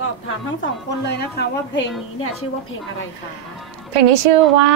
สอบถามทั้งสองคนเลยนะคะ ว่าเพลงนี้เนี่ยชื่อว่าเพลงอะไรคะเพลงนี้ชื่อว่า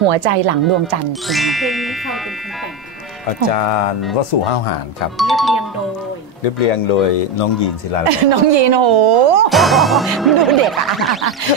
หัวใจหลังดวงจันทร์นะคะเพลงนี้ใครเป็นคนแต่งคะ อาจารย์วสุห้าวหารครับเรียบเรียงโดยเรียบเรียงโดยน้องยีนศิลาแรง น้องยีนโอ้โหดูเด็กอะ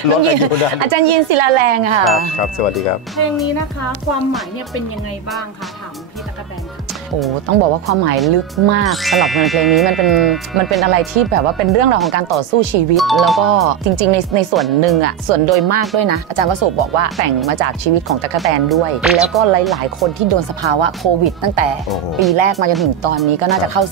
ลน้ดองยีอานยุได้ อาจารย์ยีนศิลาแรงค่ะ ครับครับ สวัสดีครับ เพลงนี้นะคะ ความหมายเนี่ยเป็นยังไงบ้างคะถามพี่ตะกกะแตนค่ะ โอ้ต้องบอกว่าความหมายลึกมากสำหรับเพลงนี้มันเป็นมันเป็นอะไรที่แบบว่าเป็นเรื่องราวของการต่อสู้ชีวิต แล้วก็จริง ๆ ในในส่วนหนึ่งอะส่วนโดยมากด้วยนะ อาจารย์วสุบอกว่าแต่งมาจากชีวิตของตะกะแตนด้วย แล้วก็หลาย ๆ คนที่โดนสภาวะโควิดตั้งแต่โอ้โหปีแรกมาจนถึงตอนนี้ก็น่าจะเข้า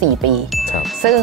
4 ปีครับซึ่ง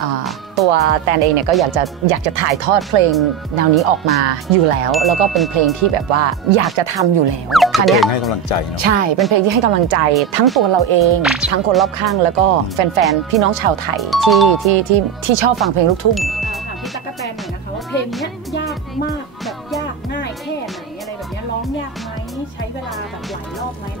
อ่าตัวแตนเองเนี่ยก็อยากจะอยากจะถ่ายทอดเพลงแนวนี้ออกมาอยู่แล้ว แล้วก็เป็นเพลงที่แบบว่าอยากจะทำอยู่แล้วคราวเพลเนี้ยงให้กำลังใจเนาะใช่เป็นเพลงที่ให้กำลังใจทั้งตัวเราเอง ทั้งคนรอบข้างแล้วก็แฟนๆพี่น้องชาวไทยที่ที่ที่ที่ชอบฟังเพลงลูกทุ่งอ่าถามพี่ตะกกะแตนหน่อยนะคะว่าเพลงเนี้ยยากมากแบบยากง่ายแค่ไหนอะไรแบบเนี้ยร้องยากไหมใช้เวลาแบบหลายรอบไหมใ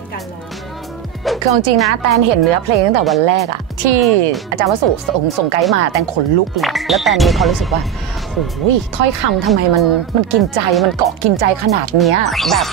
นการร้อง เนี้ยคือจริงนะแตนเห็นเนื้อเพลงตั้งแต่วันแรกอะที่อาจารย์วสุส่งส่งไกด์มาแตนขนลุกเลย แล้วแตนมีความรู้สึกว่าโอ้ยถ้อยคำทำไมมันมันกินใจมันเกาะกินใจขนาดเนี้ยแบบ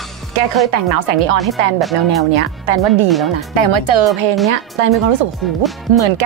กเคยแต่งหนาวแสงนีออนให้แตนแบบแนวแนวๆเนี้ยแตนว่าดีแล้วนะ แต่มาเจอเพลงเนี้ยแตนมีความรู้สึกว่าโอ้โหเหมือนแก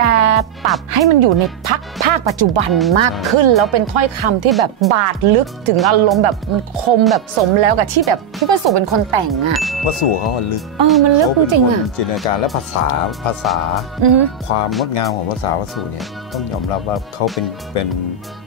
ปรับให้มันอยู่ในพักภาคปัจจุบันมากขึ้น แล้วเป็นถ้อยคำที่แบบบาดลึกถึงอารมณ์แบบมันคมแบบสมแล้วกับที่แบบพี่ประสุเป็นคนแต่งอะวสุเขาอะลึกเออมันลึกเขาจเป็นริงคๆนอะจินตนาการและภาษาภาษาอือฮึความงดงามของภาษาวสุเนี่ยต้องยอมรับว่าเขาเป็นเป็น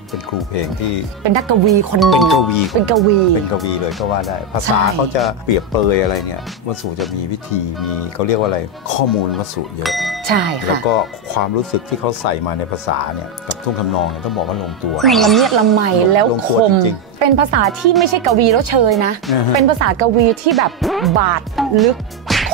เป็นครูเพลงที่เป็นนักกวีคนหนึ่เป็นงกวีเป็นกวีเป็นกวีเลยก็ว่าได้ ภาษาใช่เขาจะเปรียบเปรยอะไรเนี่ยวสุจะมีวิธีมีเขาเรียกว่าอะไรข้อมูลวสุเยอะ ใช่แล้วค่ะก็ความรู้สึกที่เขาใส่มาในภาษาเนี่ยกับท่วงทำนองเนี่ยต้องบอกว่าลงตัวมันละเมียดละไมลงแล้วลงคตัวมจริงเป็นภาษาที่ไม่ใช่กวีแล้วเชยนะอือฮะเป็นภาษากวีที่แบบบาดลึก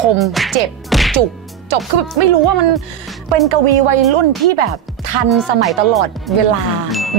คมเจ็บจุกจบคือแบบไม่รู้ว่ามันเป็นกวีวัยรุ่นที่แบบ ทันสมัยตลอดเวลา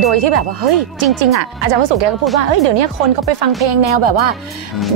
โดยที่แบบว่าเฮ้ยจริงๆอะอาจารย์วสุแกก็พูดว่าเอ้ยเดี๋ยวนี้คนเขาไปฟังเพลงแนวแบบว่า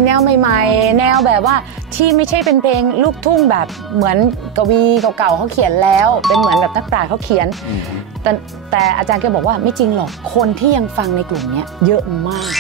แนวใหม่ๆ แนวแบบว่าที่ไม่ใช่เป็นเพลงลูกทุ่งแบบเหมือนกวีเก่าๆเขาเขียนแล้ว เป็นเหมือนแบบนักปราชญ์เขาเขียนอืมแต่แต่อาจารย์แกบอกว่าไม่จริงหรอกคนที่ยังฟังในกลุ่มเนี้ยเยอะมาก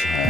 ใช่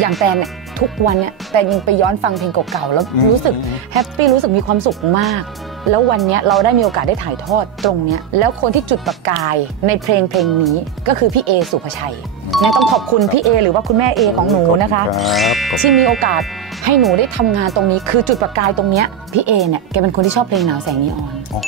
อย่างแตนเนี่ย ทุกวันเนี่ยแต่ยังไปย้อนฟังเพลงเก่าๆแล้วอืมรู้สึกอืมแฮปปี้รู้สึกมีความสุขมาก แล้ววันเนี้ยเราได้มีโอกาสได้ถ่ายทอดตรงเนี้ยแล้วคนที่จุดประกายในเพลงเพลงนี้ก็คือพี่เอสุภชัยเนี่ยต้องขอบคุณพี่เอหรือว่าคุณแม่เอของหนูนะคะขอบณรับขอบคุณที่มีโอกาสให้หนูได้ทำงานตรงนี้ คือจุดประกายตรงเนี้ยพี่เอเนี่ยแกเป็นคนที่ชอบเพลงหนาวแสงนีออนอ๋อ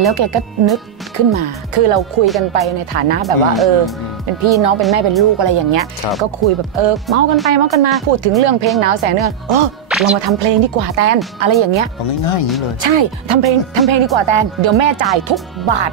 แล้วแกก็นึกขึ้นมา คือเราคุยกันไปในฐานะแบบว่าอืมเอออมเป็นพี่น้องเป็นแม่เป็นลูกอะไรอย่างเงี้ยครับก็คุยแบบเออเมาส์กันไปเมาส์กันมาพูดถึงเรื่องเพลงหนาวแสงเนี่ยเออเรามาทำเพลงดีกว่าแตนอะไรอย่างเงี้ยเอาง่ายๆอย่างนี้เลย ใช่ทำเพลงทำเพลงดีกว่าแตนเดี๋ยวแม่จ่ายทุกบาท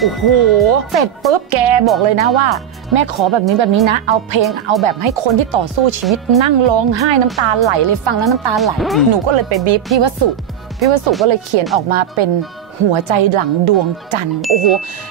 โอ้โหเสร็จปุ๊บแกบอกเลยนะว่า แม่ขอแบบนี้แบบนี้นะ เอาเพลงเอาแบบให้คนที่ต่อสู้ชีวิตนั่งร้องไห้น้ำตาไหลเลยฟังแล้วน้ำตาไหลหนูก็เลยไปบีบพี่วสุพี่วสุก็เลยเขียนออกมาเป็น หัวใจหลังดวงจันทร์โอ้โห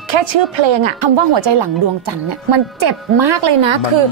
แค่ชื่อเพลงอะคำว่าหัวใจหลังดวงจันทร์เนี่ยมันเจ็บมากเลยนะมันคือ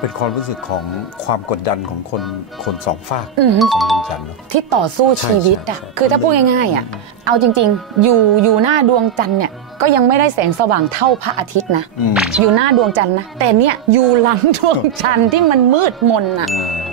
เป็นความรู้สึกของความกดดันของคนคนสองฝากอือฮึของดวงจันทร์เนอะที่ต่อสู้ชีวิตอะใช่ใช่คือถ้าพูดง่ายๆอะเอาจริง ๆ อยู่อยู่หน้าดวงจันทร์เนี่ยก็ยังไม่ได้แสงสว่างเท่าพระอาทิตย์นะอืมอยู่หน้าดวงจันทร์นะ แต่เนี่ยอยู่หลังดวงจันทร์ที่มันมืดมนอะเอ่อ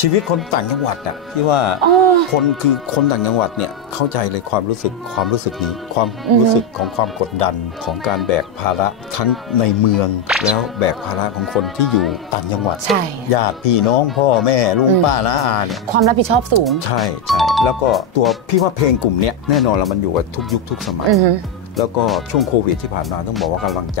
ชีวิตคนต่างจังหวัดอะที่ว่าอ๋อคนคือคนต่างจังหวัดเนี่ยเข้าใจเลยความรู้สึกความรู้สึกนี้ ความอือฮึรู้สึกของความกดดันของการแบกภาระทั้งในเมืองแล้วแบกภาระของคนที่อยู่ต่างจังหวัดใช่ญาติพี่น้องพ่อแม่ลุงอืมป้าน้าอาเนี่ยความรับผิดชอบสูง ใช่ใช่แล้วก็ตัวพี่ว่าเพลงกลุ่มเนี้ยแน่นอนแล้วมันอยู่กับทุกยุคทุกสมัยอือฮึ แล้วก็ช่วงโควิดที่ผ่านมาต้องบอกว่ากำลังใจ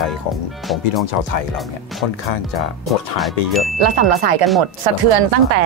ของของพี่น้องชาวไทยเราเนี่ยค่อนข้างจะหดหายไปเยอะละสัมละสายกันหมด สะเทือนตั้งแต่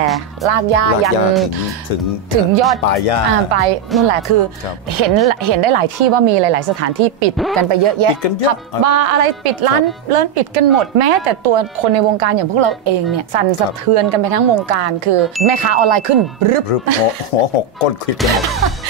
ลากย่าลากยันย่าถึงถึงถึงยอดปลายย่าอ่ไปนู่นแหละคือครับเห็นเห็นได้หลายที่ว่ามีหลาย ๆ สถานที่ปิดกันไปเยอะแยะปิดกันเยอะผับบาร์อะไรปิดร้านเลิ่นปิดกันหมดแม้ แต่ตัวคนในวงการอย่างพวกเราเองเนี่ยสั่นสะเทือนกันไปทั้งวงการ คือแม่ค้าออนไลน์ขึ้นรึบรึบหัวหัวหกก้นควิดกันหมด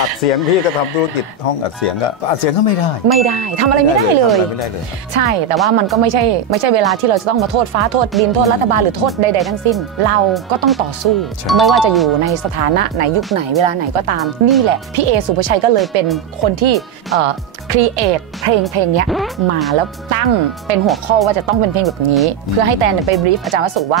อัดเสียงพี่ก็ทำธุรกิจห้องอัดเสียงก็อัดเสียงก็ไม่ได้ ไม่ได้ทำอะไรไม่ได้เลยทำอะไรไม่ได้เลย ใช่แต่ว่ามันก็ไม่ใช่ไม่ใช่เวลาที่เราจะต้องมาโทษฟ้าโทษดินโทษรัฐบาลหรือโทษใดๆทั้งสิ้น เราก็ต้องต่อสู้ใช่ไม่ว่าจะอยู่ในสถานะไหนยุคไหนเวลาไหนก็ตามนี่แหละพี่เอสุภชัยก็เลยเป็นคนที่เอ่อ คครีเอทเพลงเพลงเนี้ยมาแล้วตั้งเป็นหัวข้อว่าจะต้องเป็นเพลงแบบนี้ เพื่อให้แตนเนี่ยไปบรีฟอาจารย์วสุว่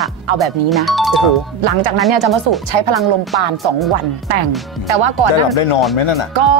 าเอาแบบนี้นะโอ้โหหลังจากนั้นเนี่ยอาจารย์วสุใช้พลังลมปาน 2 วันแต่ง แต่ว่าก่อนได้หหนั้ลับนได้นอนไหมนั่นน่ะก็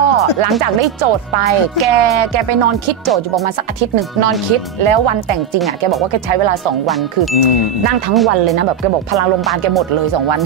หลังจากได้โจทย์ไป แกแกไปนอนคิดโจทย์อยู่ประมาณสักอาทิตย์หนึ่งนอนคิด แล้ววันแต่งจริงอะแกบอกว่าแกใช้เวลา 2 วันคือออืมนั่งทั้งวันเลยนะแบบแกบอกพลังลมปานแกหมดเลย 2 วัน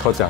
เข้าใจ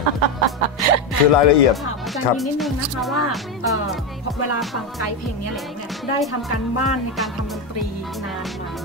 คือรายละเอียดถามอาจารครับย์นิดนึงนะคะว่าเอ่อพอเวลาฟังไกด์เพลงเนี้ยอะไรเนี่ย ได้ทำการบ้านในการทำดนตรีนานไหมคะ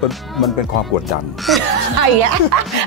มันมันเป็นความกดดัน เอาอีกแล้ว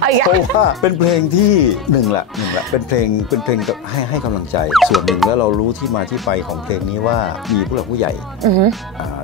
เอาอีกเพแล้วราะว่าเป็นเพลงที่หนึ่งแหละหนึ่งแหละเป็นเพลงเป็นเพลงกับให้ให้กำลังใจ ส่วนหนึ่งแล้วเรารู้ที่มาที่ไปของเพลงนี้ว่ามีผู้หลักผู้ใหญ่อือหืออ่า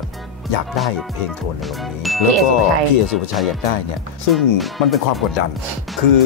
อยากได้เพลงโทนในวันนี้ แล้วก็พี่เอสุภาชัยพี่เอสุภาชัยอยากได้เนี่ยซึ่งมันเป็นความกดดัน คือ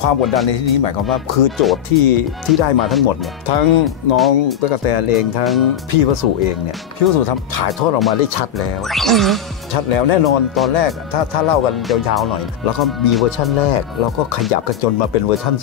ความกดดันในที่นี้หมายความว่า คือโจทย์ที่ที่ได้มาทั้งหมดเนี่ยทั้งน้องตั๊กแตนเองทั้งพี่วสุเองเนี่ยพี่วสุทำถ่ายทอดออกมาได้ชัดแล้วอือหือ ชัดแล้วแน่นอนตอนแรกอะถ้าถ้าเล่ากันยาวๆหน่อยแล้วก็มีเวอร์ชั่นแรก แล้วก็ขยับกันจนมาเป็นเวอร์ชั่น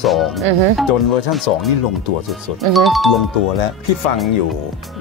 อือหือ2จนเวอร์ชั่น 2 นี่ลงตัวสุดอือหือๆลงตัวแล้วพี่ฟังอยู่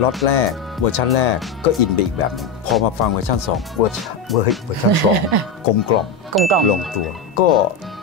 ล็อตแรกเวอร์ชันแรกก็อินไปอีกแบบหนึงพอมาฟังเวอร์ชัน2เวอร์ชันเวอร์เวอร์ชันสองกลมกล่อมกลมกล่อมลงตัว ก็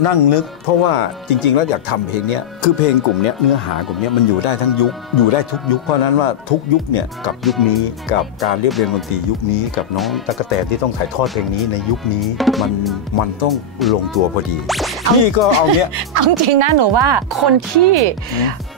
นั่งนึก เพราะว่าจริง ๆ แล้วอยากทำเพลงนี้คือเพลงกลุ่มนี้เนื้อหากลุ่มนี้มันอยู่ได้ทั้งยุคอยู่ได้ทุกยุคเพราะฉะนั้นว่าทุกยุคเนี่ยกับยุคนี้กับการเรียบเรียงดนตรียุคนี้ กับน้องตะกะแตนที่ต้องถ่ายทอดเพลงนี้ในยุคนี้มันมันต้องลงตัวพอดี พี่ก็เอาเนี้ยเอาจริงนะหนูว่าคนที่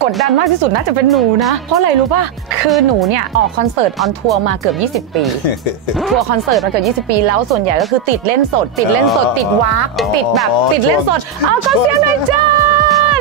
กดดันมากที่สุดน่าจะเป็นหนูนะ เพราะอะไรรู้ป่ะ คือหนูเนี่ย ออกคอนเสิร์ตออนทัวร์มาเกือบ 20 ปี ทัวร์คอนเสิร์ตมาเกือบ 20 ปี แล้วส่วนใหญ่ก็คือติดเล่นสด ติดเล่นสด ติดวากอ๋อติดแบบอ๋อติดเล่นสด เอาก็เสียงหน่อยจ้า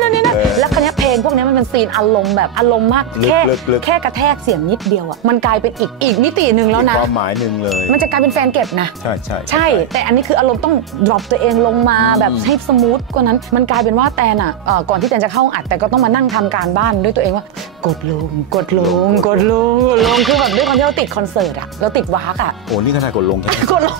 นั่นนี่นะเออแล้วคันนี้ยเพ ลงพวกนี้มันเป็นซีนอารมณ์แบบอารมณ์มากลึกแค่ลึกลึกแค่กระแทกเสียงนิดเดียวอะมันกลายเป็นอีกอีกมิติหนึ่งแล้วอีกนะความหมายหนึ่งเลย มันจะกลายเป็นแฟนเก็บนะ ใช่ใช่ใช่ แต่อันนี้คืออารมณ์ต้อง drop ตัวเองลงมาอืมแบบให้ smooth กว่านั้นมันกลายเป็นว่าแตนอะเอ่อก่อนที่แตนจะเข้าห้องอัดแต่ก็ต้องมานั่งทำการบ้านด้วยตัวเองว่ากดลงกดลงกดลงกดลงคือแบบด้วยความที่เราติดคอนเสิร์ตอะเราติดวากอะโอ้นี่ขนาดกดลงแค่กดลง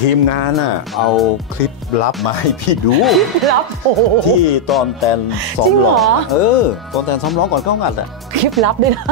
ทีมงานน่ะเอาคลิป ลับมาให้พี่ดูรับโอ้โหที่ตอนแตนซ้อจริมงเหรร้อองเออ ตอนแตนซ้อมร้องก่อนเข้างัดอะคลิปลับด้วยนะ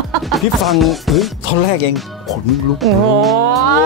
พี่ฟังเฮ้ยท่อนแรกเองขนลุกโอ้โห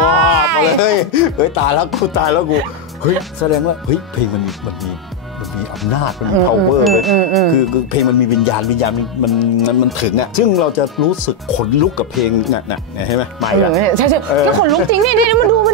ว้าวมาเลยเฮ้ยตายแล้วกูตายแล้วกูเฮ้ยแสดงว่าเฮ้ยเพลงมันมีมันมีมันมีอำนาจมันมี power อืมเว้ยอืมอืมคือคือเพลงมันมีวิญญาณวิญญาณมันมันมันมันถึงอะซึ่งเราจะรู้สึกขนลุกกับเพลงน่ะน่ะเนี่ยเห็นไหมไม่ละใช่ใช่เออแล้วขนลุกจริงนี่นี่มาดูมาดูโอ้โห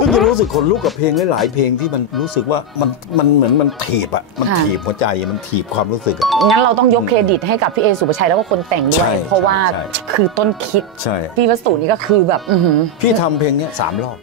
ซึ่งจะรู้สึกขนลุกกับเพลงหลายๆเพลงที่มันรู้สึกว่ามันมันเหมือนมันถีบอะมันค่ะถีบหัวใจมันถีบความรู้สึกอะงั้นเราต้องยกเครดิตให้กับพี่เอสุภาชัยแล้วก็คนแต่งด้ใช่วย เพราะว่าใช่คือต้นคิดใช่พี่วสุนี่ก็คือแบบอือหือพี่ทำเพลงเนี้ยสามรอบ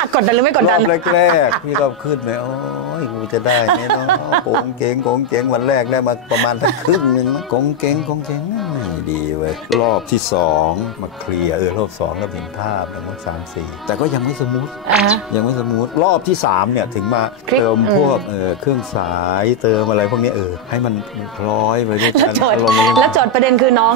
อะกดดันหรือไม่กดดันรอบแรกๆพี่ก็ขึ้นไปโอ้ยกูจะได้ไหมเนาะโกงเก่งโกงเก่งวันแรกได้มาประมาณสักครึ่งหนึ่งมั้งโกงเก่งโกงเก่งไม่ ดีเว้ยรอบที่สองมาเคลียร์เออรอบสองก็เห็นภาพแล้วรอบสามสี่แต่ก็ยังไม่ smooth อ่าฮะ ยังไม่สมูทรอบที่สามเนี่ยถึงมาคลิกเติมอืมพวกเออเครื่องสายเติมอะไรพวกเนี้ยเออให้มันคล้อยไปด้วยแล้วกันโจทย์อารมณ์นี้แล้วโจทย์ประเด็นคือน้อง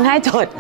ให้โจทย์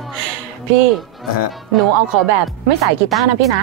พี่นะฮะ หนูเอาขอแบบไม่ใส่กีตาร์นะพี่นะ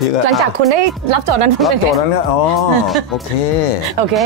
พี่ก็หลังจากคุณได้รับโจทย์นั้นรับเป็นโจไงทย์นั้นเนี่ยอ๋อโอเคโอเค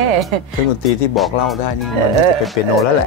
เครื่องดนตรีที่บอกเล่าได้นี่มันน่าจะเป็นเปียโนแล้วแหละ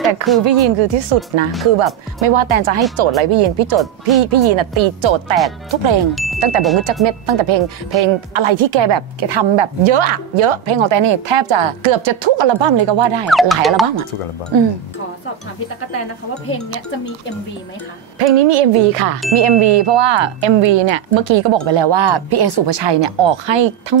แต่คือพี่ยีนคือที่สุดนะ คือแบบไม่ว่าแตนจะให้โจทย์อะไรพี่ยีนพี่โจทย์พี่พี่ยีนน่ะตีโจทย์แตกทุกเพลง ตั้งแต่บอกมือจักเม็ดตั้งแต่เพลงเพลงอะไรที่แกแบบแกทำแบบเยอะอะเยอะเพลงของแตนนี่แทบจะเกือบจะทุกอัลบั้มเลยก็ว่าได้หลายอัลบั้มอะ ทุกอัลบั้มอืมขอ สอบถามพี่ตะกกะแตนนะคะว่าเพลงเนี้ยจะมี MV ไหมคะ เพลงนี้มี MV ค่ะ มี MV เพราะว่า MV เนี่ย เมื่อกี้ก็บอกไปแล้วว่า พี่เอสุภชัยเนี่ย ออกให้ทั้ง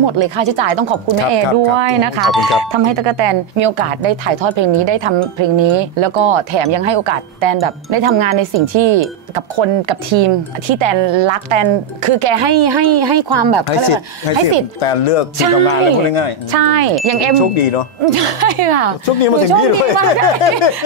หมดเลยค่าใช้จ่ายต้องขอบคุณแม่ครับเอครับด้วยนะคะขอบคุณครับ ทำให้ตะกะแตนมีโอกาสได้ถ่ายทอดเพลงนี้ได้ทำเพลงนี้ แล้วก็แถมยังให้โอกาสแตนแบบได้ทำงานในสิ่งที่กับคนกับทีมที่แตนรักแตนคือแกให้ให้ให้ความแบบให้สิทธิ์ให้สิทธิ์แต่เลือกที่ทำงานแล้วพูดง่ายๆใช่อย่างเอ็ม โชคดีเนาะ ใช่ค่ะโชคดีมาถึงนี่ด้วยโชคดีมากใช่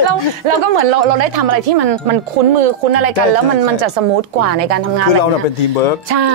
เราเราก็เหมือนเราเราได้ทำอะไรที่มันมันคุ้นมือคุ้นอะไรกันใช่แล้วมันใช่ มันจะสมูทกว่าในการทำงานคือเราะไเนี่ยเป็นทีมเวิร์ก ใช่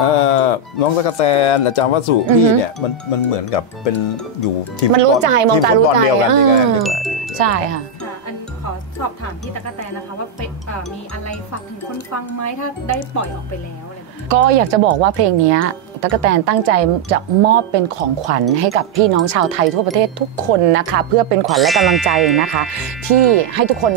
เอ่อน้องตะกะแตนอาจารย์วัสุอือฮึพี่เนี่ยมันมันเหมือนกับเป็นอยู่ทีมมันรู้ฟุตบอลใจมองตาทีฟุตบอลรู้ใจเดียวกันดีกว่าอ่าดีกว่าใช่ค่ะ ค่ะอันขอสอบถามพี่ตะกกะแตนนะคะ ว่าเป็นเอ่อมีอะไรฝากถึงคนฟังไหมถ้าได้ปล่อยออกไปแล้วอะไรแบบนี้ก็อยากจะบอกว่าเพลงเนี้ย ตั๊กแตนตั้งใจจะมอบเป็นของขวัญให้กับพี่น้องชาวไทยทั่วประเทศทุกคนนะคะ เพื่อเป็นขวัญและกำลังใจนะคะ ที่ให้ทุกคน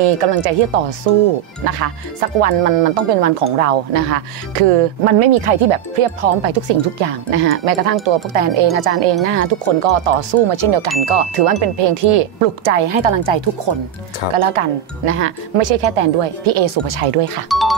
มีกำลังใจที่จะต่อสู้นะคะ สักวันมันมันต้องเป็นวันของเรานะคะ คือมันไม่มีใครที่แบบเพียบพร้อมไปทุกสิ่งทุกอย่างนะคะแม้กระทั่งตัวพวกแตนเองอาจารย์เองนะคะทุกคนก็ต่อสู้มาเช่นเดียวกัน ก็ถือว่าเป็นเพลงที่ปลุกใจให้กำลังใจทุกคนครับก็แล้วกันนะคะไม่ใช่แค่แตนด้วยพี่เอสุภชัยด้วยค่ะขอถามพี่ตะ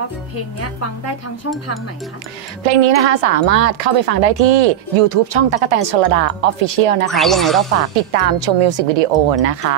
ว่าเพลงเนี้ยฟังได้ทั้งช่องทางไหนคะเพลงนี้นะคะสามารถเข้าไปฟังได้ที่ YouTube ช่องตั๊กแตนชลดา Official นะคะยังไงก็ฝากติดตามชมมิวสิกวิดีโอนะคะ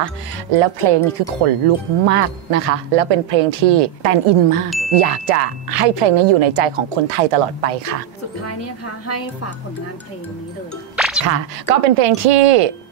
แล้วเพลงนี้คือขนลุกมากนะคะ แล้วเป็นเพลงที่แตนอินมาก อยากจะให้เพลงนี้อยู่ในใจของคนไทยตลอดไปค่ะ สุดท้ายนี้นะคะให้ฝากผลงานเพลงนี้เลยค่ะ ค่ะ ก็เป็นเพลงที่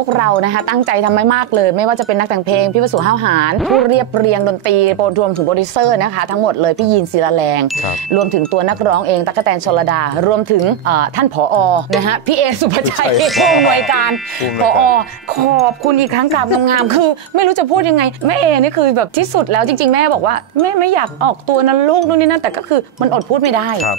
พวกเรานะคะตั้งใจทำไม่มากเลย ไม่ว่าจะเป็นนักแต่งเพลงพี่วสุห้าวหาญผู้เรียบเรียงดนตรีโปรรวมถึงโปรดิวเซอร์นะคะ ทั้งหมดเลยพี่ยีนศิลาแรงครับรวมถึงตัวนักร้องเองตั๊กแตนชลดา รวมถึงเอ่อท่านผอนะฮะพี่เอสุภชัยใช่ผู้อำนวยการผู้อำนผวยอการขอบคุณอีกครั้งกราบงามๆคือ ไม่รู้จะพูดยังไงแม่เอนี่คือแบบที่สุดแล้วจริง ๆ แม่บอกว่าแม่ไม่อยากออกตัวนะลูกนู่นนี่นั่นแต่ก็คือมันอดพูดไม่ได้ครับ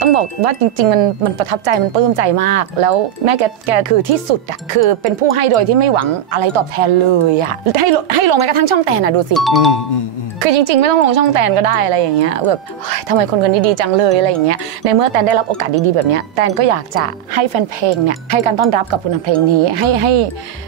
ต้องบอกว่าจริง ๆ มันมันประทับใจมันปลื้มใจมาก แล้วแม่แกแกคือที่สุดอะคือเป็นผู้ให้โดยที่ไม่หวังอะไรตอบแทนเลยอะให้ลให้ลงแม้กระทั่งช่องแตนอะดูสิอืมอืมอืมคือจริง ๆ ไม่ต้องลงช่องแตนก็ได้อะไรอย่างเงี้ยแบบเฮ้ยทำไมคนคนนี้ดีจังเลยอะไรอย่างเงี้ยในเมื่อแตนได้รับโอกาสดีๆแบบเนี้ยแตนก็อยากจะให้แฟนเพลงเนี่ยให้การต้อนรับกับผลงานเพลงนี้ให้ให้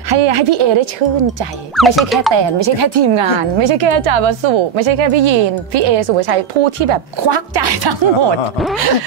ให้ให้พี่เอได้ชื่นใจ ไม่ใช่แค่แตนไม่ใช่แค่ทีมงาน ไม่ใช่แค่อาจารย์วสุไม่ใช่แค่พี่ยีนพี่เอสุภชัยผู้ที่แบบควักจ่ายทั้งหมด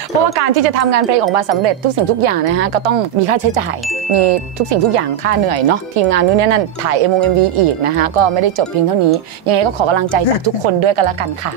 เพราะว่าการที่จะทำงานเพลงออกมาสำเร็จทุกสิ่งทุกอย่างนะฮะก็ต้องมีค่าใช้จ่าย มีทุกสิ่งทุกอย่างค่าเหนื่อยเนาะทีมงานนู้นนี่นั่นถ่ายเอ็มวงเอ็มวีอีกนะคะก็ไม่ได้จบเพียงเท่านี้ ยังไงก็ขอกำลังใจจากทุกคนด้วยกันละกันค่ะ